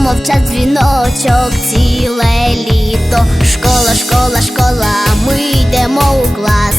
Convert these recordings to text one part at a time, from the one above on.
мовчать дзвіночок ціле літо. Школа, школа, школа, ми йдемо у клас,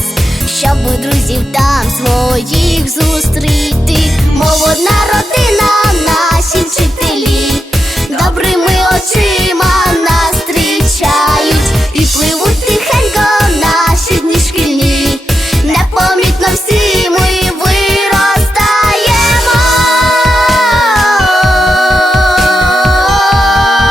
щоб друзів там своїх зустріти. Мов одна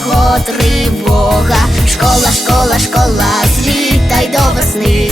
першого тривога. Школа, школа, школа, злітай до весни,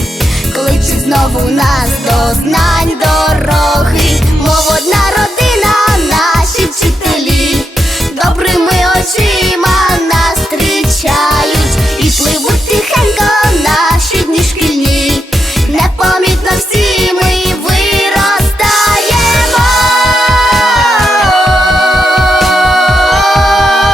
кличуть знову нас до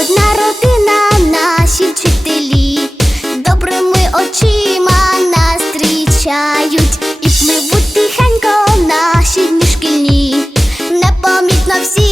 Одна родина, наші вчителі, добрими очима нас зустрічають і пливуть тихенько наші дні шкільні, непомітно всі.